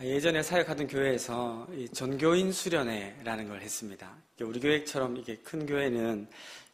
예전에 사역하던 교회에서 전교인 수련회라는 걸 했습니다. 우리 교회처럼 이게 큰 교회는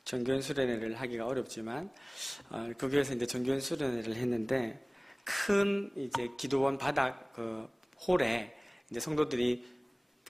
전교인 수련회를 하기가 어렵지만 어, 그 교회에서 이제 전교인 수련회를 했는데 큰 이제 기도원 바닥 그 홀에 이제 성도들이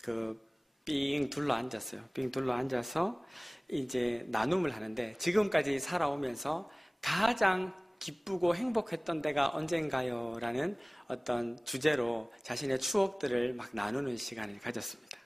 그 삥 둘러 앉았어요. 삥 둘러 앉아서 이제 나눔을 하는데 지금까지 살아오면서 가장 기쁘고 행복했던 때가 언젠가요? 라는 어떤 주제로 자신의 추억들을 막 나누는 시간을 가졌습니다.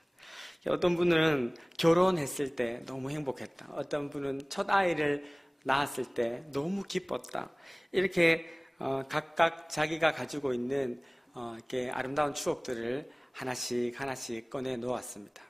어떤 분은 결혼했을 때 너무 행복했다. 어떤 분은 첫 아이를 낳았을 때 너무 기뻤다. 이렇게 어, 각각 자기가 가지고 있는 어, 이렇게 아름다운 추억들을 하나씩 하나씩 꺼내 놓았습니다.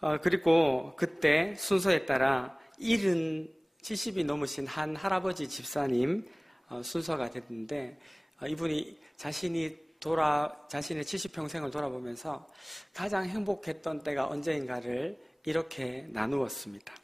어, 그리고 그때 순서에 따라 일은 70이 넘으신 한 할아버지 집사님 어, 순서가 됐는데 어, 이분이 자신이 돌아 자신의 70평생을 돌아보면서 가장 행복했던 때가 언제인가를 이렇게 나누었습니다.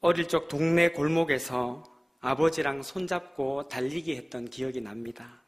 어릴 적 동네 골목에서 아버지랑 손잡고 달리기 했던 기억이 납니다.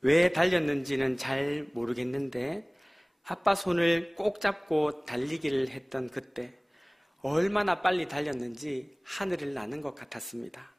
왜 달렸는지는 잘 모르겠는데 아빠 손을 꼭 잡고 달리기를 했던 그때 얼마나 빨리 달렸는지 하늘을 나는 것 같았습니다.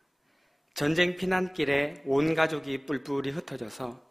전쟁 피난길에 온 가족이 뿔뿔이 흩어져서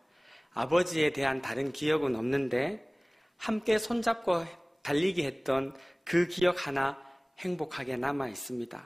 아버지에 대한 다른 기억은 없는데 함께 손잡고 달리기 했던 그 기억 하나 행복하게 남아 있습니다.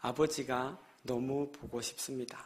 아버지가 너무 보고 싶습니다.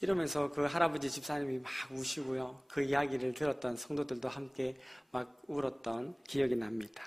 이러면서 그 할아버지 집사님이 막 우시고요. 그 이야기를 들었던 성도들도 함께 막 울었던 기억이 납니다.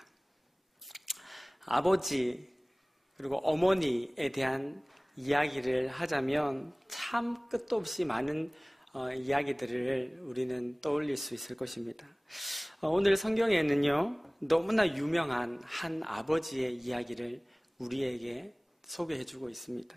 아버지 그리고 어머니에 대한 이야기를 하자면 참 끝도 없이 많은 어, 이야기들을 우리는 떠올릴 수 있을 것입니다. 어, 오늘 성경에는요, 너무나 유명한 한 아버지의 이야기를 우리에게 소개해 주고 있습니다.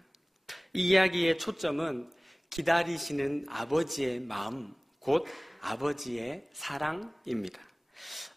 이 이야기의 초점은 기다리시는 아버지의 마음, 곧 아버지의 사랑입니다.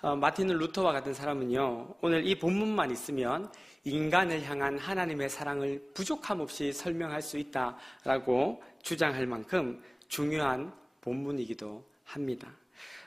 어, 마틴 루터와 같은 사람은요, 오늘 이 본문만 있으면 인간을 향한 하나님의 사랑을 부족함 없이 설명할 수 있다라고 주장할 만큼 중요한 본문이기도 합니다.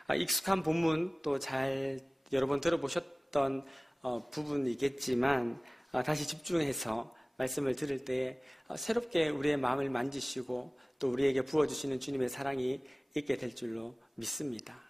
아, 익숙한 본문 또 잘 여러 번 들어보셨던 어, 부분이겠지만 아, 다시 집중해서 말씀을 들을 때 어, 새롭게 우리의 마음을 만지시고 또 우리에게 부어주시는 주님의 사랑이 있게 될 줄로 믿습니다.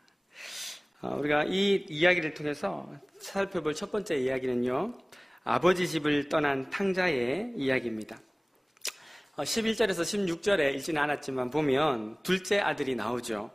어, 우리가 이 이야기를 통해서 살펴볼 첫 번째 이야기는요. 아버지 집을 떠난 탕자의 이야기입니다. 11절에서 어, 16절에 읽지는 않았지만 보면 둘째 아들이 나오죠.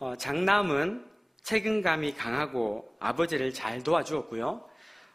어, 장남은 책임감이 강하고 아버지를 잘 도와주었고요.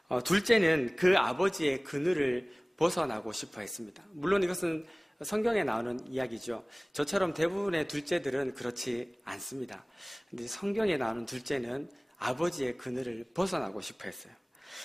어, 둘째는 그 아버지의 그늘을 벗어나고 싶어 했습니다. 물론 이것은 성경에 나오는 이야기죠. 저처럼 대부분의 둘째들은 그렇지 않습니다. 근데 성경에 나오는 둘째는 아버지의 그늘을 벗어나고 싶어 했어요.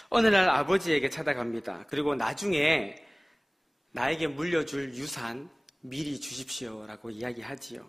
어느 날 아버지에게 찾아갑니다. 그리고 나중에 나에게 물려줄 유산 미리 주십시오라고 이야기하지요.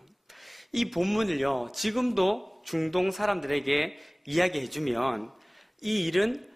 이 본문을요, 지금도 중동 사람들에게 이야기해주면 이 일은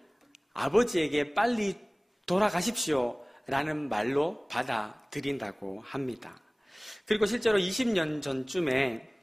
아버지에게 빨리 돌아가십시오 라는 말로 받아들인다고 합니다. 그리고 실제로 20년 전쯤에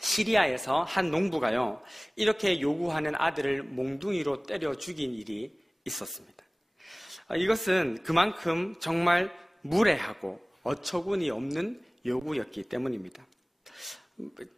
시리아에서 한 농부가요, 이렇게 요구하는 아들을 몽둥이로 때려 죽인 일이 있었습니다. 아, 이것은 그만큼 정말 무례하고 어처구니 없는 요구였기 때문입니다.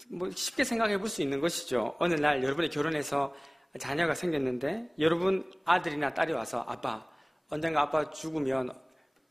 뭐 쉽게 생각해 볼 수 있는 것이죠. 어느 날 여러분이 결혼해서 자녀가 생겼는데 여러분 아들이나 딸이 와서 아빠 언젠가 아빠 죽으면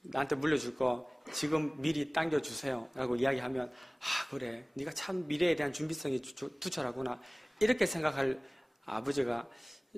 나한테 물려줄 거 지금 미리 당겨주세요 라고 이야기하면 아 그래 네가 참 미래에 대한 준비성이 투철하구나 이렇게 생각할 아버지가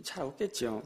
잘 없겠죠.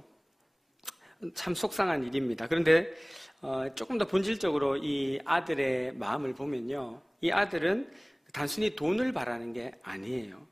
참 속상한 일입니다. 그런데 어, 조금 더 본질적으로 이 아들의 마음을 보면요. 이 아들은 단순히 돈을 바라는 게 아니에요.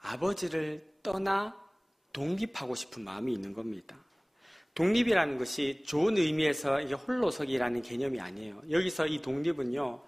아버지를 떠나 독립하고 싶은 마음이 있는 겁니다. 독립이라는 것이 좋은 의미에서 이게 홀로서기라는 개념이 아니에요. 여기서 이 독립은요,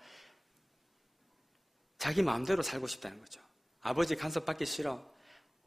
자기 마음대로 살고 싶다는 거죠. 아버지 간섭 받기 싫어.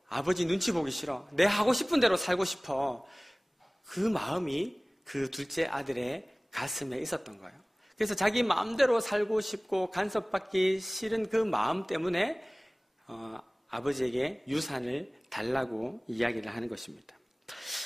아버지 눈치 보기 싫어. 내 하고 싶은 대로 살고 싶어. 그 마음이 그 둘째 아들의 가슴에 있었던 거예요. 그래서 자기 마음대로 살고 싶고 간섭받기 싫은 그 마음 때문에 어, 아버지에게 유산을 달라고 이야기를 하는 것입니다.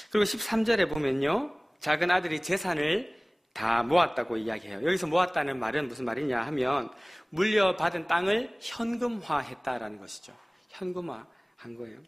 그리고 13절에 보면요. 작은 아들이 재산을 다 모았다고 이야기해요. 여기서 모았다는 말은 무슨 말이냐 하면 물려받은 땅을 현금화했다라는 것이죠. 현금화한 거예요.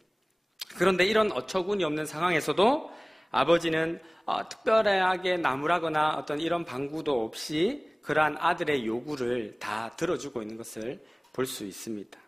그런데 이런 어처구니 없는 상황에서도 아버지는 어, 특별하게 나무라거나 어떤 이런 방구도 없이 그러한 아들의 요구를 다 들어주고 있는 것을 볼 수 있습니다.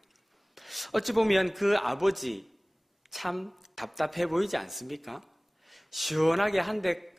어찌 보면 그 아버지 참 답답해 보이지 않습니까? 시원하게 한 대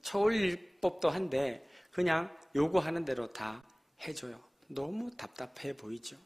쳐올릴 법도 한데 그냥 요구하는 대로 다 해줘요. 너무 답답해 보이죠.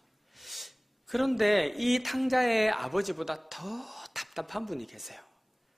그런데 이 탕자의 아버지보다 더 답답한 분이 계세요.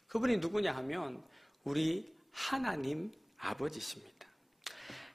그분이 누구냐 하면 우리 하나님 아버지십니다.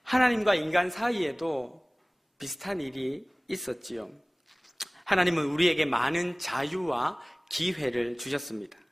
하나님과 인간 사이에도 비슷한 일이 있었지요. 하나님은 우리에게 많은 자유와 기회를 주셨습니다.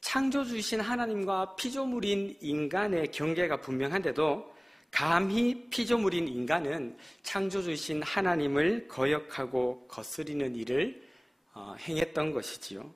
창조주신 하나님과 피조물인 인간의 경계가 분명한데도 감히 피조물인 인간은 창조주신 하나님을 거역하고 거스리는 일을 어, 행했던 것이지요.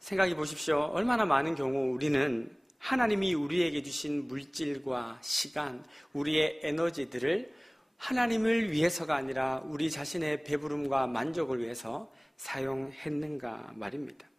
생각해 보십시오. 얼마나 많은 경우 우리는 하나님이 우리에게 주신 물질과 시간, 우리의 에너지들을 하나님을 위해서가 아니라 우리 자신의 배부름과 만족을 위해서 사용했는가 말입니다.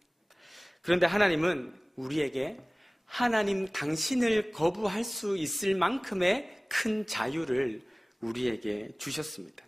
그런데 하나님은 우리에게 하나님 당신을 거부할 수 있을 만큼의 큰 자유를 우리에게 주셨습니다.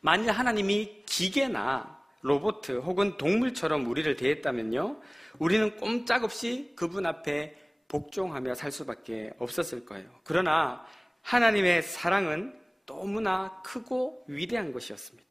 만일 하나님이 기계나 로봇 혹은 동물처럼 우리를 대했다면요, 우리는 꼼짝없이 그분 앞에 복종하며 살 수밖에 없었을 거예요. 그러나 하나님의 사랑은 너무나 크고 위대한 것이었습니다.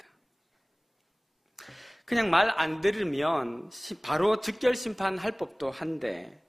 그냥 말 안 들으면 바로 즉결 심판할 법도 한데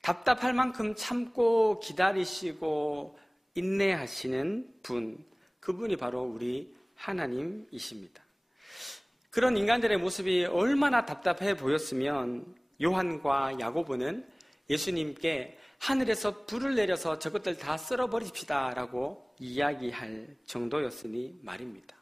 답답할 만큼 참고 기다리시고 인내하시는 분, 그분이 바로 우리 하나님이십니다. 그런 인간들의 모습이 얼마나 답답해 보였으면 요한과 야고보는 예수님께 하늘에서 불을 내려서 저것들 다 쓸어버립시다 라고 이야기할 정도였으니 말입니다.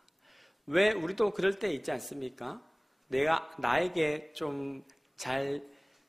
왜 우리도 그럴 때 있지 않습니까? 내가 나에게 좀 잘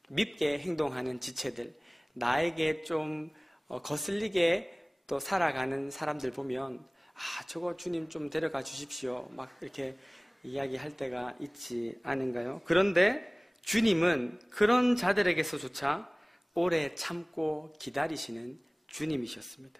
밉게 행동하는 지체들, 나에게 좀 어, 거슬리게 또 살아가는 사람들 보면 아 저거 주님 좀 데려가 주십시오. 막 이렇게 이야기할 때가 있지 않은가요? 그런데 주님은 그런 자들에게서조차 오래 참고 기다리시는 주님이셨습니다.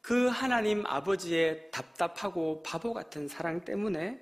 그 하나님 아버지의 답답하고 바보 같은 사랑 때문에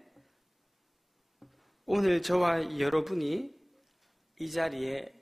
오늘 저와 여러분이 이 자리에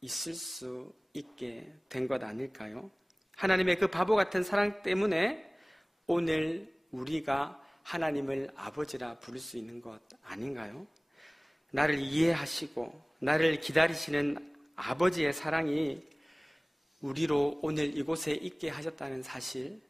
있을 수 있게 된 것 아닐까요? 하나님의 그 바보 같은 사랑 때문에 오늘 우리가 하나님을 아버지라 부를 수 있는 것 아닌가요? 나를 이해하시고 나를 기다리시는 아버지의 사랑이 우리로 오늘 이곳에 있게 하셨다는 사실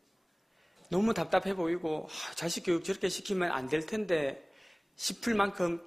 너무 답답해 보이고 아, 자식 교육 저렇게 시키면 안 될 텐데 싶을 만큼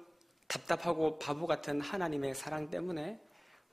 답답하고 바보 같은 하나님의 사랑 때문에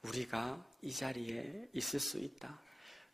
우리가 이 자리에 있을 수 있다.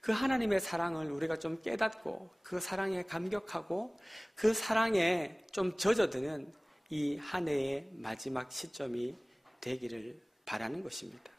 그 하나님의 사랑을 우리가 좀 깨닫고 그 사랑에 감격하고 그 사랑에 좀 젖어드는 이 한 해의 마지막 시점이 되기를 바라는 것입니다.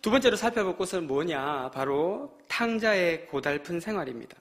두 번째로 살펴볼 것은 뭐냐? 바로 탕자의 고달픈 생활입니다.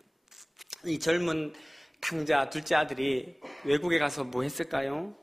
이 젊은 탕자 둘째 아들이 외국에 가서 뭐 했을까요?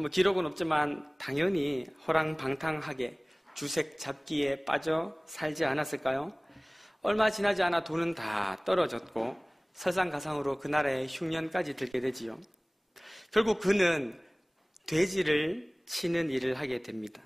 뭐 기록은 없지만 당연히 호랑방탕하게 주색 잡기에 빠져 살지 않았을까요? 얼마 지나지 않아 돈은 다 떨어졌고 설상가상으로 그 나라에 흉년까지 들게 되지요. 결국 그는 돼지를 치는 일을 하게 됩니다.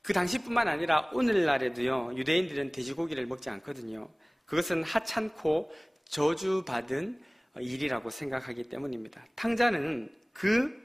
그 당시뿐만 아니라 오늘날에도요, 유대인들은 돼지고기를 먹지 않거든요. 그것은 하찮고 저주받은 일이라고 생각하기 때문입니다. 탕자는 그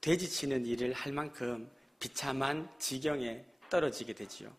돼지치는 일을 할 만큼 비참한 지경에 떨어지게 되지요.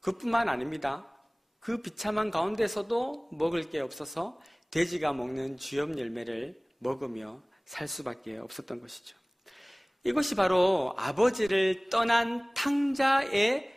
그뿐만 아닙니다. 그 비참한 가운데서도 먹을 게 없어서 돼지가 먹는 주엽 열매를 먹으며 살 수밖에 없었던 것이죠. 이것이 바로 아버지를 떠난 탕자의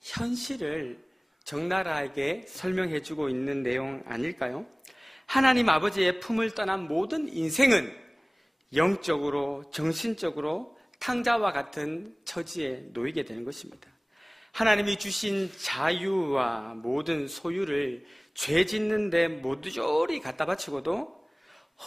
현실을 적나라하게 설명해 주고 있는 내용 아닐까요? 하나님 아버지의 품을 떠난 모든 인생은 영적으로, 정신적으로 탕자와 같은 처지에 놓이게 되는 것입니다. 하나님이 주신 자유와 모든 소유를 죄 짓는데 모두조리 갖다 바치고도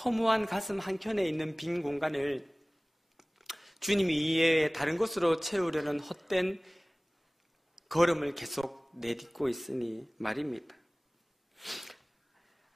허무한 가슴 한켠에 있는 빈 공간을 주님 이외에 다른 곳으로 채우려는 헛된 걸음을 계속 내딛고 있으니 말입니다.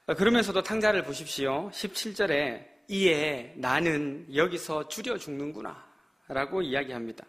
그러면서도 탕자를 보십시오. 17절에 이에 나는 여기서 줄여 죽는구나 라고 이야기합니다.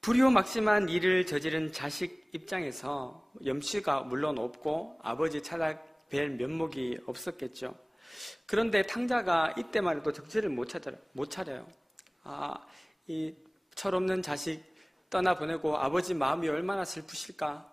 불효 막심한 일을 저지른 자식 입장에서 염치가 물론 없고 아버지 찾아뵐 면목이 없었겠죠. 그런데 탕자가 이때만 해도 정체를 못, 찾아요. 못 차려요. 아, 이 철없는 자식 떠나보내고 아버지 마음이 얼마나 슬프실까?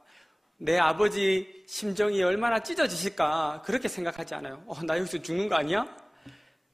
내 아버지 심정이 얼마나 찢어지실까? 그렇게 생각하지 않아요. 어, 나 여기서 죽는 거 아니야?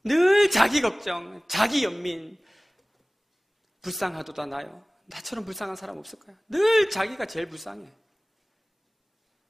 늘 자기 걱정, 자기 연민, 불쌍하도다 나요. 나처럼 불쌍한 사람 없을 거야. 늘 자기가 제일 불쌍해.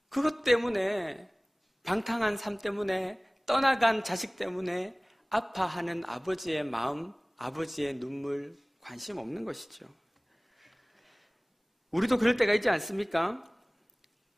그것 때문에 방탕한 삶 때문에 떠나간 자식 때문에 아파하는 아버지의 마음, 아버지의 눈물 관심 없는 것이죠. 우리도 그럴 때가 있지 않습니까?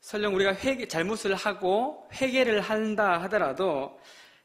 설령 우리가 회개, 잘못을 하고 회개를 한다 하더라도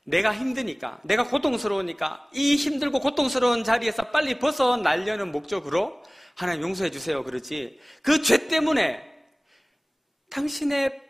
내가 힘드니까, 내가 고통스러우니까 이 힘들고 고통스러운 자리에서 빨리 벗어나려는 목적으로 하나님 용서해 주세요. 그러지. 그 죄 때문에 당신의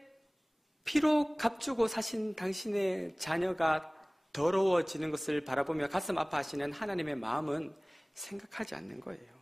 피로 값주고 사신 당신의 자녀가 더러워지는 것을 바라보며 가슴 아파하시는 하나님의 마음은 생각하지 않는 거예요.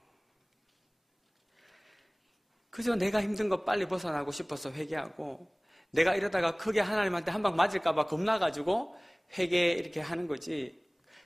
그저 내가 힘든 거 빨리 벗어나고 싶어서 회개하고 내가 이러다가 크게 하나님한테 한 방 맞을까봐 겁나가지고 회개 이렇게 하는 거지.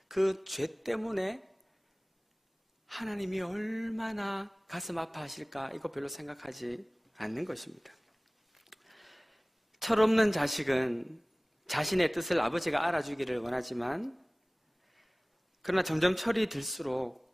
그 죄 때문에 하나님이 얼마나 가슴 아파하실까 이거 별로 생각하지 않는 것입니다. 철없는 자식은 자신의 뜻을 아버지가 알아주기를 원하지만 그러나 점점 철이 들수록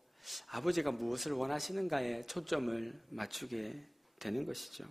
아버지가 무엇을 원하시는가에 초점을 맞추게 되는 것이죠.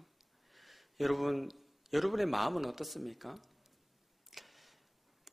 여러분, 여러분의 마음은 어떻습니까?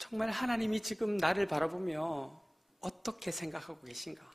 정말 하나님이 지금 나를 바라보며 어떻게 생각하고 계신가?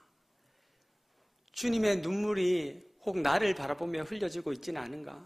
주님의 눈물이 혹 나를 바라보며 흘려지고 있지는 않은가?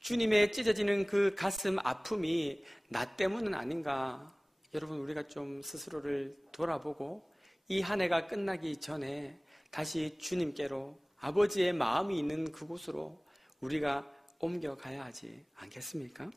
주님의 찢어지는 그 가슴 아픔이 나 때문은 아닌가? 여러분, 우리가 좀 스스로를 돌아보고 이 한 해가 끝나기 전에 다시 주님께로 아버지의 마음이 있는 그곳으로 우리가 옮겨가야 하지 않겠습니까?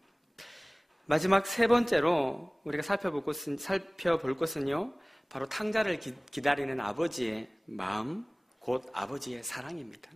마지막 세 번째로 우리가 살펴볼 것은, 살펴볼 것은요, 바로 탕자를 기, 기다리는 아버지의 마음, 곧 아버지의 사랑입니다.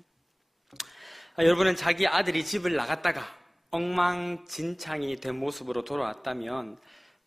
아, 여러분은 자기 아들이 집을 나갔다가 엉망진창이 된 모습으로 돌아왔다면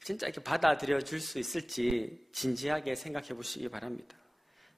진짜 이렇게 받아들여 줄 수 있을지 진지하게 생각해 보시기 바랍니다.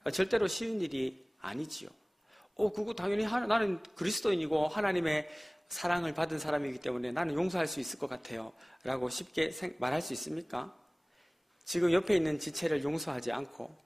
아, 절대로 쉬운 일이 아니지요. 어, 그거 당연히 하나, 나는 그리스도인이고 하나님의 사랑을 받은 사람이기 때문에 나는 용서할 수 있을 것 같아요. 라고 쉽게 말할 수 있습니까? 지금 옆에 있는 지체를 용서하지 않고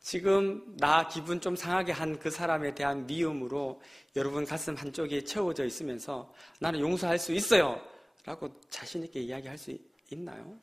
지금 나 기분 좀 상하게 한 그 사람에 대한 미움으로 여러분 가슴 한쪽이 채워져 있으면서 나는 용서할 수 있어요. 라고 자신있게 이야기할 수 있나요?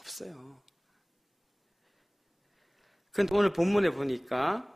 없어요. 근데 오늘 본문에 보니까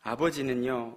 아버지는요,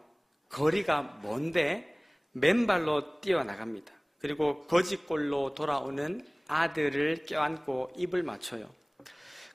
거리가 먼데 맨발로 뛰어나갑니다. 그리고 거짓골로 돌아오는 아들을 껴안고 입을 맞춰요.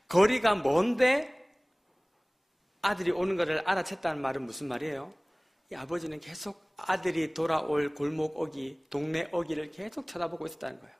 거리가 먼데 아들이 오는 것을 알아챘다는 말은 무슨 말이에요? 이 아버지는 계속 아들이 돌아올 골목 어기, 동네 어기를 계속 쳐다보고 있었다는 거예요.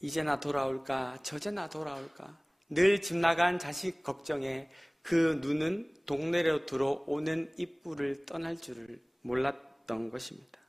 이제나 돌아올까, 저제나 돌아올까. 늘 집 나간 자식 걱정에 그 눈은 동네로 들어오는 입구를 떠날 줄을 몰랐 던 것입니다.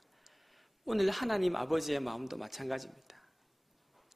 오늘 하나님 아버지의 마음도 마찬가지입니다.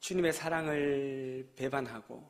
주님의 사랑을 배반하고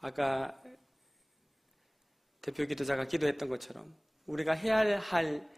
아까 대표 기도자가 기도했던 것처럼 우리가 해야 할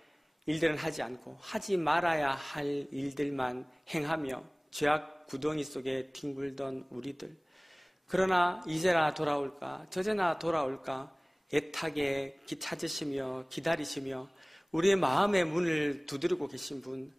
일들은 하지 않고 하지 말아야 할 일들만 행하며 죄악 구덩이 속에 뒹굴던 우리들. 그러나 이제나 돌아올까, 저제나 돌아올까, 애타게 찾으시며 기다리시며 우리의 마음의 문을 두드리고 계신 분,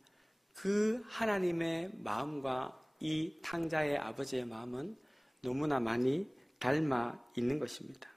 그 하나님의 마음과 이 탕자의 아버지의 마음은 너무나 많이 닮아 있는 것입니다.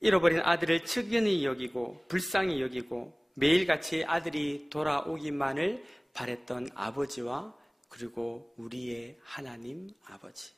잃어버린 아들을 측연히 여기고 불쌍히 여기고 매일같이 아들이 돌아오기만을 바랬던 아버지와 그리고 우리의 하나님 아버지.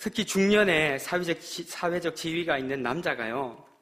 특히 중년에 사회적, 사회적 지위가 있는 남자가요,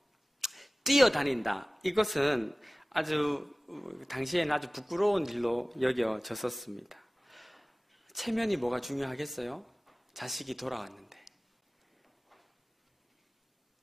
뛰어다닌다. 이것은 아주, 당시에는 아주 부끄러운 일로 여겨졌었습니다. 체면이 뭐가 중요하겠어요? 자식이 돌아왔는데.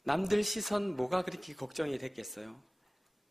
남들 시선 뭐가 그렇게 걱정이 됐겠어요?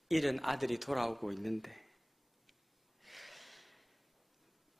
잃은 아들이 돌아오고 있는데.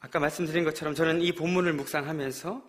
아까 말씀드린 것처럼 저는 이 본문을 묵상하면서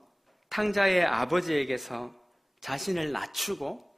탕자의 아버지에게서 자신을 낮추고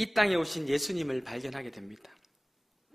이 땅에 오신 예수님을 발견하게 됩니다.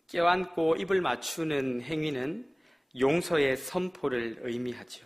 껴안고 입을 맞추는 행위는 용서의 선포를 의미하죠.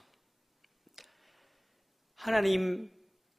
하나님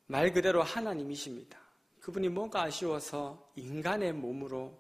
말 그대로 하나님이십니다. 그분이 뭐가 아쉬워서 인간의 몸으로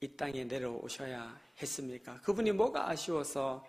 이 땅에 내려오셔야 했습니까? 그분이 뭐가 아쉬워서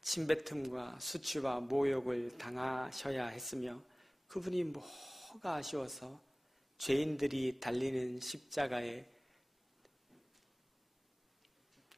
침뱉음과 수치와 모욕을 당하셔야 했으며 그분이 뭐가 아쉬워서 죄인들이 달리는 십자가에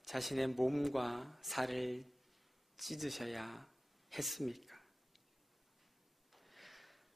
자신의 몸과 살을 찢으셔야 했습니까?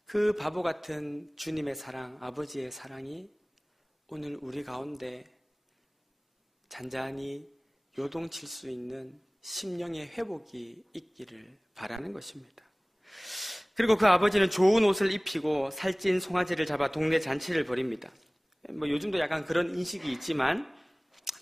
그 바보 같은 주님의 사랑, 아버지의 사랑이 오늘 우리 가운데 잔잔히 요동칠 수 있는 심령의 회복이 있기를 바라는 것입니다. 그리고 그 아버지는 좋은 옷을 입히고 살찐 송아지를 잡아 동네 잔치를 벌입니다. 뭐 요즘도 약간 그런 인식이 있지만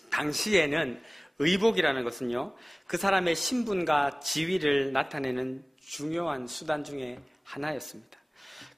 당시에는 의복이라는 것은요 그 사람의 신분과 지위를 나타내는 중요한 수단 중에 하나였습니다.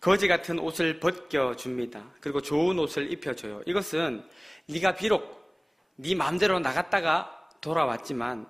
거지 같은 옷을 벗겨 줍니다. 그리고 좋은 옷을 입혀줘요. 이것은 네가 비록 네 마음대로 나갔다가 돌아왔지만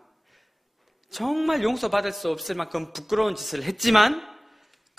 정말 용서받을 수 없을 만큼 부끄러운 짓을 했지만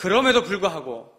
그럼에도 불구하고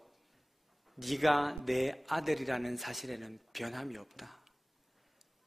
네가 내 아들이라는 사실에는 변함이 없다.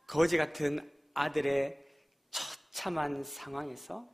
거지 같은 아들의 처참한 상황에서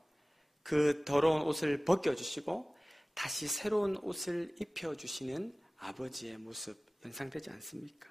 그 더러운 옷을 벗겨주시고 다시 새로운 옷을 입혀주시는 아버지의 모습 연상되지 않습니까?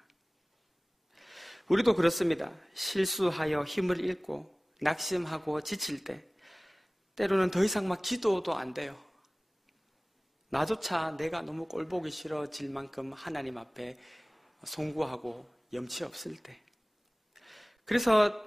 우리도 그렇습니다. 실수하여 힘을 잃고 낙심하고 지칠 때 때로는 더 이상 막 기도도 안 돼요. 나조차 내가 너무 꼴보기 싫어질 만큼 하나님 앞에 송구하고 염치 없을 때. 그래서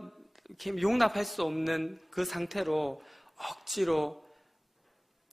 용납할 수 없는 그 상태로 억지로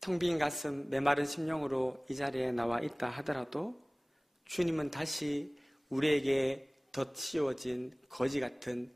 텅 빈 가슴, 메마른 심령으로 이 자리에 나와 있다 하더라도 주님은 다시 우리에게 덧씌워진 거지 같은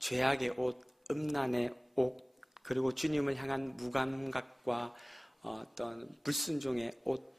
죄악의 옷, 음란의 옷, 그리고 주님을 향한 무감각과 어떤 불순종의 옷,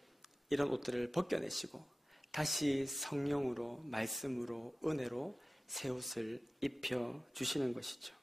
이런 옷들을 벗겨내시고 다시 성령으로, 말씀으로, 은혜로 새 옷을 입혀 주시는 것이죠.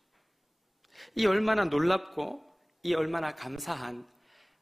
이 얼마나 놀랍고 이 얼마나 감사한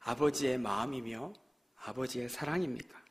아버지의 마음이며 아버지의 사랑입니까?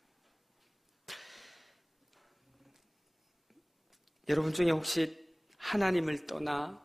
여러분 중에 혹시 하나님을 떠나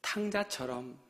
탕자처럼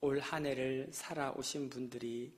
올 한 해를 살아오신 분들이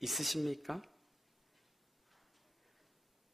있으십니까?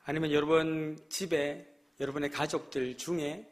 아니면 여러분 집에 여러분의 가족들 중에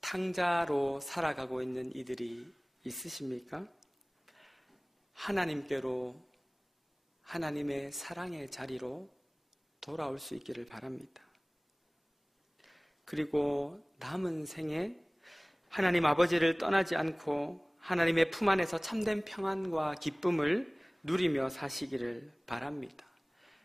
탕자로 살아가고 있는 이들이 있으십니까? 하나님께로 하나님의 사랑의 자리로 돌아올 수 있기를 바랍니다. 그리고 남은 생에 하나님 아버지를 떠나지 않고 하나님의 품 안에서 참된 평안과 기쁨을 누리며 사시기를 바랍니다.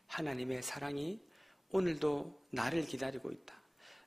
하나님의 사랑이 오늘도 나를 기다리고 있다.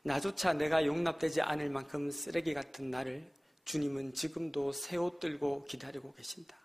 나조차 내가 용납되지 않을 만큼 쓰레기 같은 나를 주님은 지금도 새 옷 들고 기다리고 계신다.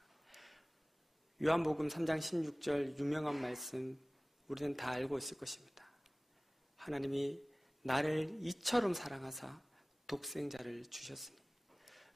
요한복음 3장 16절 유명한 말씀 우리는 다 알고 있을 것입니다. 하나님이 나를 이처럼 사랑하사 독생자를 주셨으니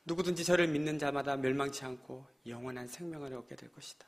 누구든지 저를 믿는 자마다 멸망치 않고 영원한 생명을 얻게 될 것이다.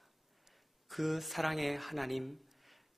그 사랑의 하나님,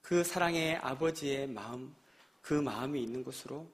그 사랑의 아버지의 마음, 그 마음이 있는 곳으로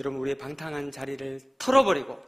여러분 우리의 방탕한 자리를 털어버리고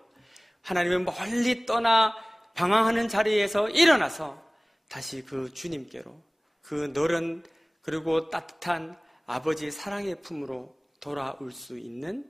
하나님을 멀리 떠나 방황하는 자리에서 일어나서 다시 그 주님께로 그 너른 그리고 따뜻한 아버지의 사랑의 품으로 돌아올 수 있는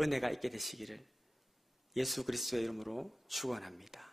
은혜가 있게 되시기를 예수 그리스도의 이름으로 축원합니다.